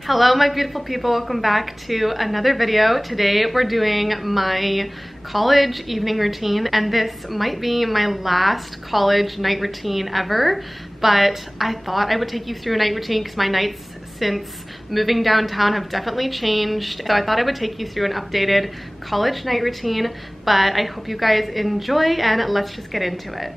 Hello my beautiful people, welcome back to another video. Today we're doing my college evening routine and this might be my last college night routine ever, but I thought I would take you through a night routine because my nights since moving downtown have definitely changed. So I thought I would take you through an updated college night routine, but I hope you guys enjoy and let's just get into it.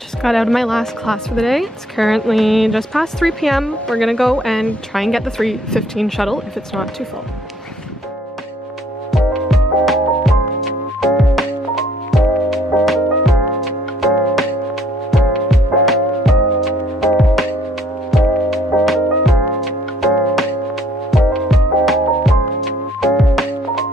Just got out of my last class for the day. It's currently just past 3 p.m. We're gonna go and try and get the 3.15 shuttle if it's not too full.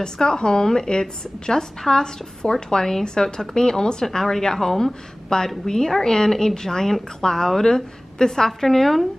Just got home. It's just past 4:20, so it took me almost an hour to get home, but we are in a giant cloud this afternoon.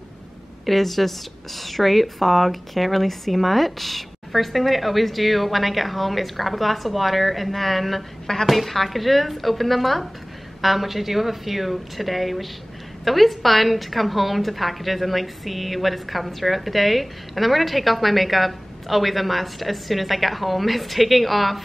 It is just straight fog. Can't really see much. First thing that I always do when I get home is grab a glass of water and then if I have any packages, open them up, um, which I do have a few today, which it's always fun to come home to packages and like see what has come throughout the day. And then we're gonna take off my makeup. It's always a must as soon as I get home is taking off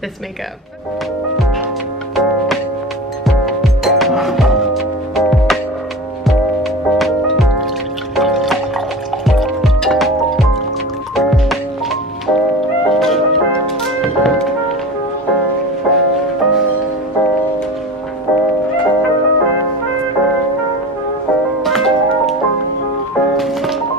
this makeup.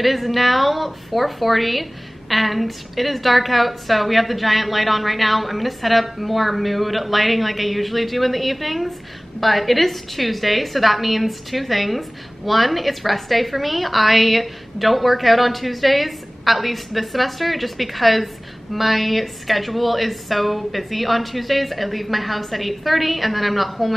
It is now 4.40 and it is dark out, so we have the giant light on right now. I'm gonna set up more mood lighting like I usually do in the evenings, but it is Tuesday, so that means two things. One, it's rest day for me. I don't work out on Tuesdays, at least this semester, just because my schedule is so busy on Tuesdays. I leave my house at 8.30 and then I'm not home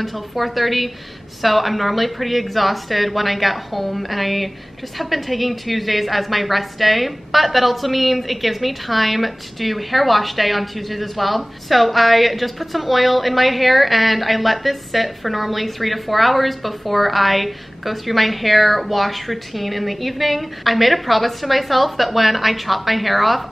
until 4.30. So I'm normally pretty exhausted when I get home and I just have been taking Tuesdays as my rest day. But that also means it gives me time to do hair wash day on Tuesdays as well. So I just put some oil in my hair and I let this sit for normally three to four hours before I go through my hair wash routine in the evening. I made a promise to myself that when I chop my hair off,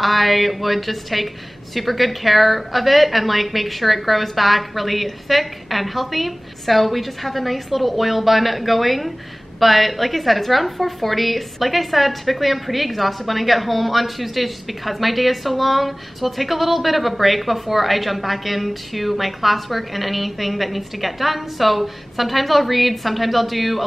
I would just take super good care of it and like make sure it grows back really thick and healthy. So we just have a nice little oil bun going. But like I said, it's around 4.40. Like I said, typically I'm pretty exhausted when I get home on Tuesdays just because my day is so long. So I'll take a little bit of a break before I jump back into my classwork and anything that needs to get done. So sometimes I'll read, sometimes I'll do a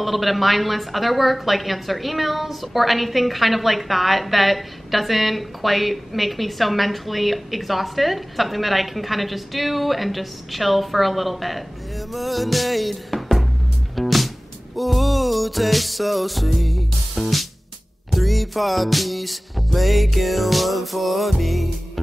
little bit of mindless other work like answer emails or anything kind of like that that doesn't quite make me so mentally exhausted. Something that I can kind of just do and just chill for a little bit. Lemonade. So sweet. Three part piece, making one for me.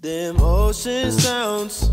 Them ocean sounds.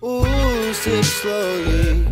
Ooh, sip slowly.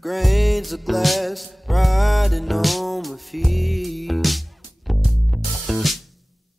Grains of glass riding on my feet.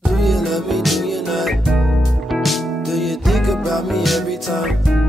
Do you love me? Do you not? Do you think about me every time?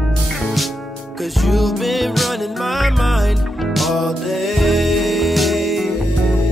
Cause you've been running my mind all day.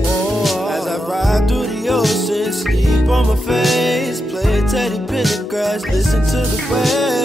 Oh, as I ride through the ocean, sleep on my face, play Teddy Pendergrass, listen to the waves.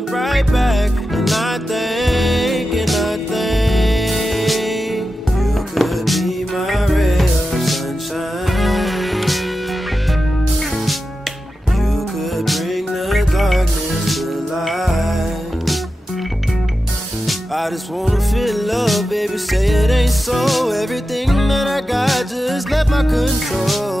Control.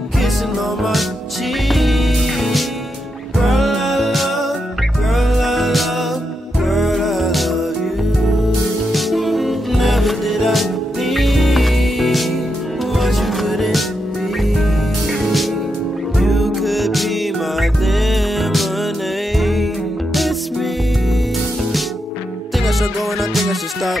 Think I should go and I think I should stop.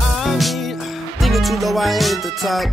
I mean, thinking too low, I ain't at the top.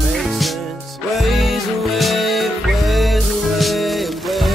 Makes sense. Ways away, ways away, away.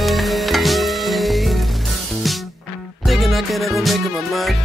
Thinking I can't ever make up my mind.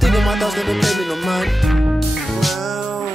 Thinking my thoughts never pay me no mind.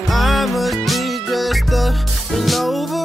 I must be dressed up in overalls,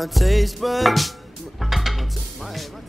My taste buds.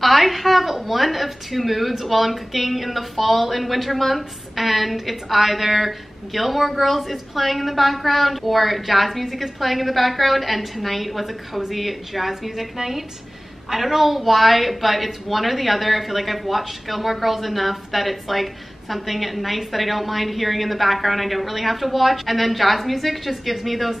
I have one of two moods while I'm cooking in the fall and winter months, and it's either Gilmore Girls is playing in the background or jazz music is playing in the background, and tonight was a cozy jazz music night. I don't know why, but it's one or the other. I feel like I've watched Gilmore Girls enough that it's like something nice that I don't mind hearing in the background. I don't really have to watch. And then jazz music just gives me those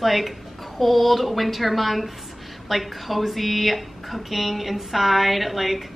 like cold winter months, like cozy cooking inside, like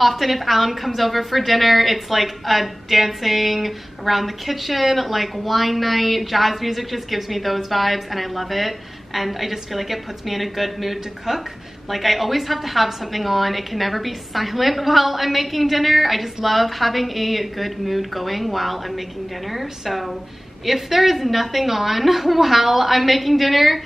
often if Alan comes over for dinner, it's like a dancing around the kitchen, like wine night, jazz music just gives me those vibes and I love it. And I just feel like it puts me in a good mood to cook. Like I always have to have something on. It can never be silent while I'm making dinner. I just love having a good mood going while I'm making dinner. So if there is nothing on while I'm making dinner,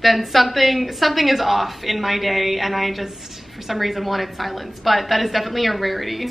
then something something is off in my day and I just for some reason wanted silence. But that is definitely a rarity.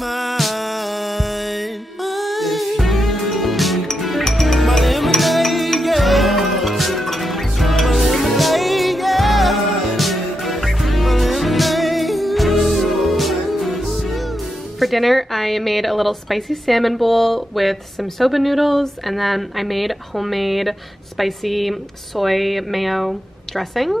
I made a little spicy salmon bowl with some soba noodles, and then I made homemade spicy soy mayo dressing.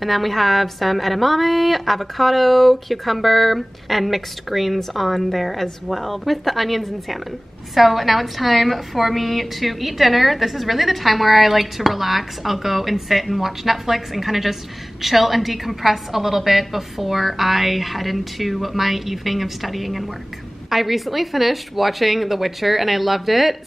And then we have some edamame, avocado, cucumber, and mixed greens on there as well with the onions and salmon. So now it's time for me to eat dinner. This is really the time where I like to relax. I'll go and sit and watch Netflix and kind of just chill and decompress a little bit before I head into my evening of studying and work. I recently finished watching The Witcher and I loved it.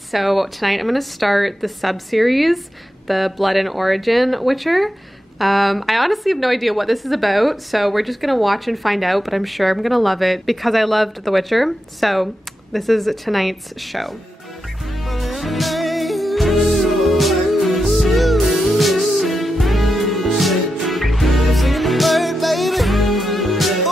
So tonight I'm gonna start the sub-series, the Blood and Origin Witcher. Um, I honestly have no idea what this is about, so we're just gonna watch and find out, but I'm sure I'm gonna love it because I loved The Witcher. So this is tonight's show.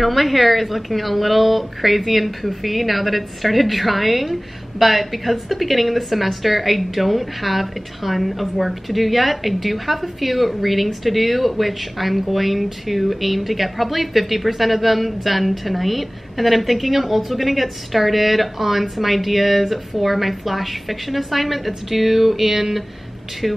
Know my hair is looking a little crazy and poofy now that it's started drying, but because it's the beginning of the semester, I don't have a ton of work to do yet. I do have a few readings to do, which I'm going to aim to get probably 50% of them done tonight. And then I'm thinking I'm also gonna get started on some ideas for my flash fiction assignment that's due in two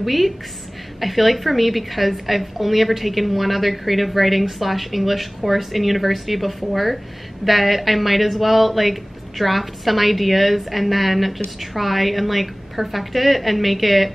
weeks. I feel like for me, because I've only ever taken one other creative writing slash English course in university before, that I might as well like draft some ideas and then just try and like perfect it and make it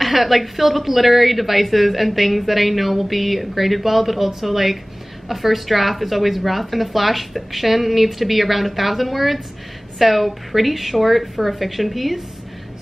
like filled with literary devices and things that I know will be graded well, but also like a first draft is always rough and the flash fiction needs to be around a thousand words. So pretty short for a fiction piece.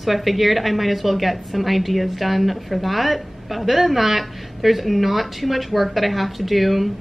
So I figured I might as well get some ideas done for that. But other than that, there's not too much work that I have to do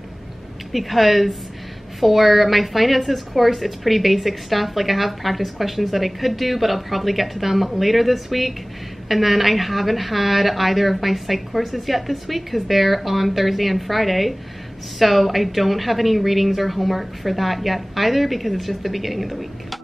because for my finances course, it's pretty basic stuff. Like I have practice questions that I could do, but I'll probably get to them later this week. And then I haven't had either of my psych courses yet this week because they're on Thursday and Friday. So I don't have any readings or homework for that yet either because it's just the beginning of the week.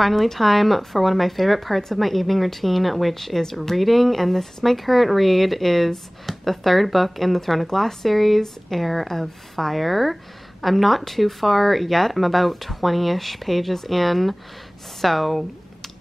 Finally time for one of my favorite parts of my evening routine, which is reading. And this is my current read, is the third book in the Throne of Glass series, Heir of Fire. I'm not too far yet. I'm about 20-ish pages in, so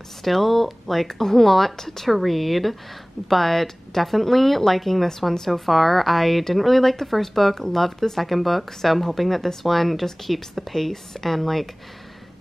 still like a lot to read, but definitely liking this one so far. I didn't really like the first book, loved the second book, so I'm hoping that this one just keeps the pace and like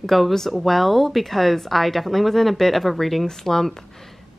goes well because I definitely was in a bit of a reading slump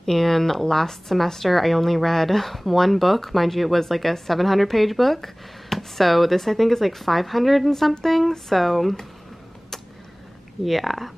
in last semester. I only read one book. Mind you, it was like a 700 page book. So this I think is like 500 and something. So yeah.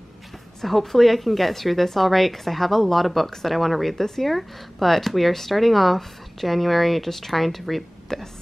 So hopefully I can get through this all right because I have a lot of books that I want to read this year. But we are starting off January just trying to read this.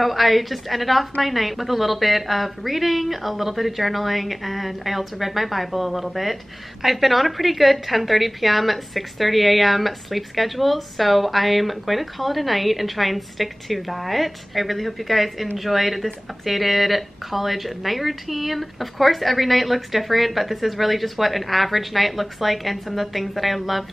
So I just ended off my night with a little bit of reading, a little bit of journaling, and I also read my Bible a little bit. I've been on a pretty good 10.30 p.m., 6.30 a.m. sleep schedule, so I'm going to call it a night and try and stick to that. I really hope you guys enjoyed this updated college night routine. Of course, every night looks different, but this is really just what an average night looks like and some of the things that I love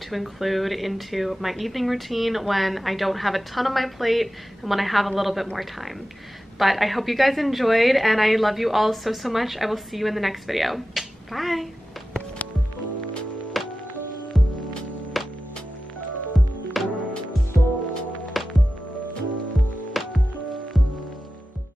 to include into my evening routine when I don't have a ton on my plate and when I have a little bit more time time. But I hope you guys enjoyed and I love you all so, so much. I will see you in the next video. Bye.